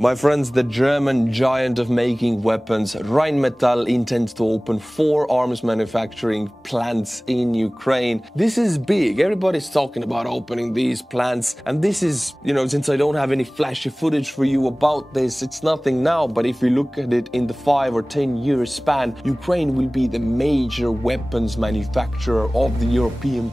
My friends, the German giant of making weapons, Rheinmetall, intends to open four arms manufacturing plants in Ukraine. This is big. Everybody's talking about opening these plants. And this is, you know, since I don't have any flashy footage for you about this, it's nothing now. But if you look at it in the five or 10 year span, Ukraine will be the major weapons manufacturer of the European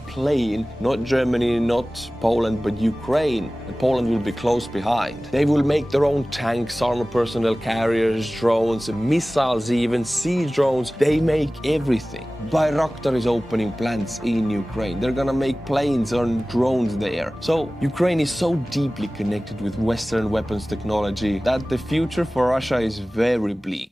plane. Not Germany, not Poland, but Ukraine. And Poland will be close behind. They will make their own tanks, armor personnel carriers, drones, missiles, even sea drones. They make everything. Bayraktar is opening plants in Ukraine. They're gonna make planes and drones there. So Ukraine is so deeply connected with Western weapons technology that the future for Russia is very bleak.